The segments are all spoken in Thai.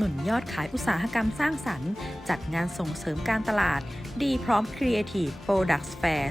นุ่นยอดขายอุตสาหกรรมสร้างสรรค์ จัดงานส่งเสริมการตลาด ดีพร้อม Creative Products Fair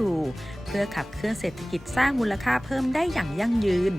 2022 เพื่อขับเคลื่อนเศรษฐกิจสร้างมูลค่าเพิ่มได้อย่างยั่งยืน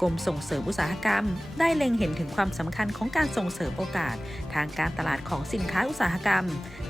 กรมส่งเสริมอุตสาหกรรม ได้เล็งเห็นถึงความสำคัญของการส่งเสริมโอกาส ทางการตลาดของสินค้าอุตสาหกรรม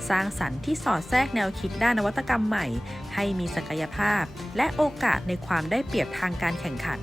สร้างสรรค์ที่สอดแทรกแนวคิดด้านนวัตกรรมใหม่ ให้มีศักยภาพ และโอกาสในความได้เปรียบทางการแข่งขัน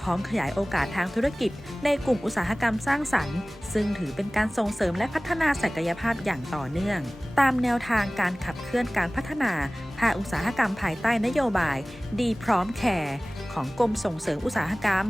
พร้อมขยายโอกาสทางธุรกิจ ในกลุ่มอุตสาหกรรมสร้างสรรค์ ซึ่งถือเป็นการส่งเสริมและพัฒนาศักยภาพอย่างต่อเนื่อง ตามแนวทางการขับเคลื่อนการพัฒนาภาคอุตสาหกรรมภายใต้นโยบาย ดีพร้อมแคร์ของกรมส่งเสริมอุตสาหกรรม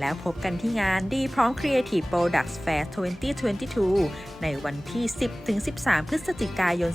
แล้วพบกันที่งานดีพร้อม Creative Products Fair 2022 ในวันที่ 10-13 พฤศจิกายน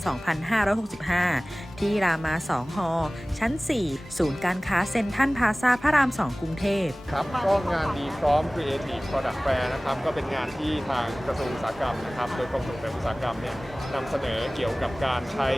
2565 ที่รามา2ฮอชั้น 4 ศูนย์การค้าเซ็นทรัลพาซาพระราม 2 กรุงเทพครับ ก็งานดีพร้อม Creative Product Fair นะครับ ก็เป็นงานที่ทางกระทรวงอุตสาหกรรมนะครับ โดยกรมส่งเสริมอุตสาหกรรมเนี่ยนำเสนอเกี่ยวกับการใช้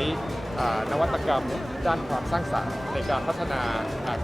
นวัตกรรมด้านความสร้างสรรค์ในการพัฒนา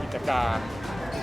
กิจการ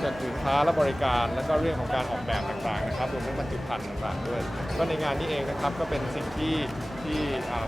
สินค้าและบริการ และก็เรื่องของการออกแบบต่างๆนะครับรวมทั้งบรรจุภัณฑ์ต่างๆด้วย ก็ในงานนี้เองนะครับก็เป็นสิ่งที่ที่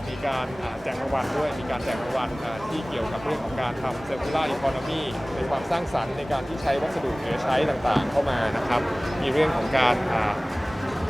มีการแจกรางวัลด้วย มีการแจกรางวัลที่เกี่ยวกับเรื่องของการทำ circular economy ในความสร้างสรรค์ในการที่ใช้วัสดุเหลือใช้ต่างๆ เข้ามานะครับ มีเรื่องของการ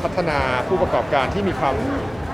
พัฒนาผู้ประกอบการที่มีความ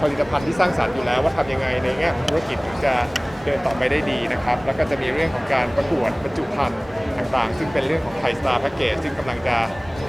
ผลิตภัณฑ์ที่สร้างสรรค์อยู่แล้ว ว่าทำยังไงในแง่ของธุรกิจถึงจะเดินต่อไปได้ดีนะครับ แล้วก็จะมีเรื่องของการประกวดบรรจุภัณฑ์ ต่างๆ ซึ่งเป็นเรื่องของไทยสตาร์แพ็กเกจซึ่งกำลังจะ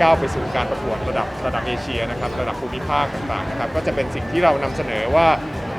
ก้าวไปสู่การประกวดระดับระดับเอเชียนะครับระดับภูมิภาคต่างๆนะครับก็จะเป็นสิ่งที่เรานำเสนอว่า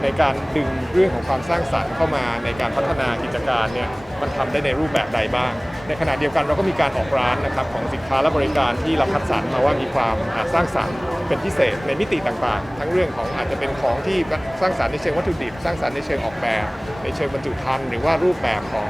ในการดึงเรื่องของความสร้างสรรค์เข้ามาในการพัฒนากิจการเนี่ยมันทำได้ในรูปแบบใดบ้าง ในขณะเดียวกันเราก็มีการออกร้านนะครับของสินค้าและบริการที่เราคัดสรรมาว่ามีความสร้างสรรค์เป็นพิเศษในมิติต่างๆ ทั้งเรื่องของอาจจะเป็นของที่สร้างสรรค์ในเชิงวัตถุดิบ สร้างสรรค์ในเชิงออกแบบ ในเชิงบรรจุภัณฑ์หรือว่ารูปแบบของ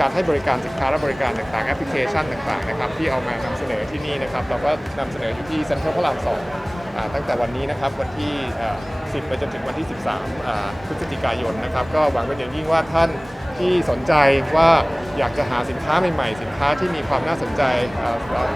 การให้บริการสินค้าและบริการต่างๆ แอปพลิเคชันต่างๆนะครับที่เอามานำเสนอที่นี่นะครับเราก็นำเสนออยู่ที่เซ็นทรัลพระรามสองตั้งแต่วันนี้นะครับวันที่ 10 ไปจนถึงวันที่ 13พฤศจิกายนนะครับก็หวังเป็นอย่างยิ่งว่าท่านที่สนใจว่าอยากจะหาสินค้าใหม่ๆ สินค้าที่มีความน่าสนใจ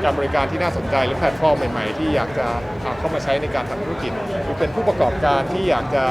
การบริการที่น่าสนใจหรือแพลตฟอร์มใหม่ๆ ที่อยากจะเข้ามาใช้ในการทำธุรกิจ หรือเป็นผู้ประกอบการที่อยากจะ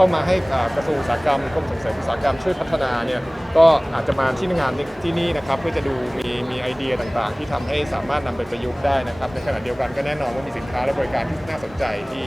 เข้ามาให้กระทรวงอุตสาหกรรมกรมส่งเสริมอุตสาหกรรมช่วยพัฒนาเนี่ยก็อาจจะมาที่งานที่นี่นะครับเพื่อจะดูมีมีไอเดียต่างๆ ที่ทำให้สามารถนำไปประยุกต์ได้นะครับในขณะเดียวกันก็แน่นอนว่ามีสินค้าและบริการที่น่าสนใจที่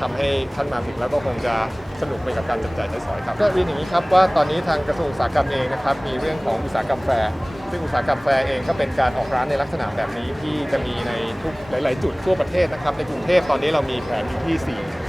ทำให้ท่านมาถึงแล้วก็คงจะสนุกไปกับการจับจ่ายใช้สอยครับก็เรียนอย่างนี้ครับว่าตอนนี้ทางกระทรวงอุตสาหกรรมเองนะครับมีเรื่องของอุตสาหกรรมแฟร์ซึ่งอุตสาหกรรมแฟร์เองก็เป็นการออกร้านในลักษณะแบบนี้ที่จะมีในทุกหลาย ๆ จุดทั่วประเทศนะครับในกรุงเทพตอนนี้เรามีแผนอยู่ที่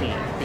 4 4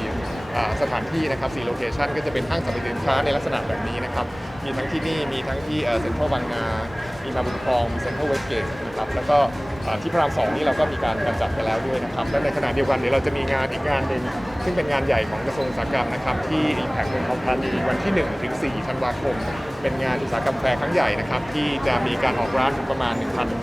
สถานที่นะครับ4โลเคชันก็จะเป็นห้างสรรพสินค้าในลักษณะแบบนี้นะครับ มีทั้งที่นี่ มีทั้งที่เซ็นทรัลบางนา มีมาบุญครอง มีเซ็นทรัลเวสเกตนะครับ แล้วก็ที่พระรามสองนี่เราก็มีการการจัดไปแล้วด้วยนะครับ และในขณะเดียวกันเดี๋ยวเราจะมีงานอีกงานหนึ่งซึ่งเป็นงานใหญ่ของกระทรวงอุตสาหกรรมนะครับที่แพคเมืองทองธานีวันที่1ถึง4ธันวาคม เป็นงานอุตสาหกรรมแฟร์ครั้งใหญ่นะครับที่จะมีการออกร้านถึงประมาณ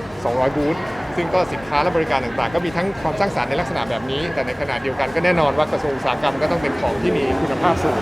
1,200 บูธ ซึ่งก็สินค้าและบริการต่างๆ ก็มีทั้งความสร้างสรรค์ในลักษณะแบบนี้ แต่ในขณะเดียวกันก็แน่นอนว่ากระทรวงอุตสาหกรรมก็ต้องเป็นของที่มีคุณภาพสูง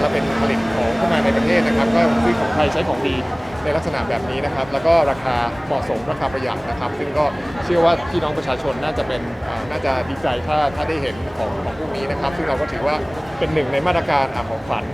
และเป็นผลิตของเข้ามาในประเทศนะครับ ก็ซื้อของไทยใช้ของดีในลักษณะแบบนี้นะครับ แล้วก็ราคาเหมาะสมราคาประหยัดนะครับ ซึ่งก็เชื่อว่าพี่น้องประชาชนน่าจะเป็นน่าจะดีใจถ้าถ้าได้เห็นของของพวกนี้นะครับ ซึ่งเราก็ถือว่าเป็นหนึ่งในมาตรการอของขวัญ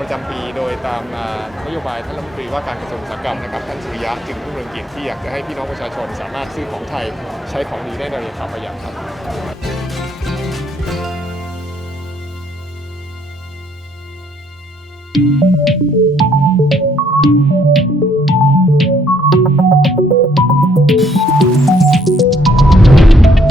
ประจำปีโดยตามนโยบายท่านรัฐมนตรีว่าการกระทรวงอุตสาหกรรมนะครับท่านสุริยะจึงรุ่งเรืองกิจที่อยากจะให้พี่น้องประชาชนสามารถซื้อของไทยใช้ของดีได้ในราคาประหยัดครับ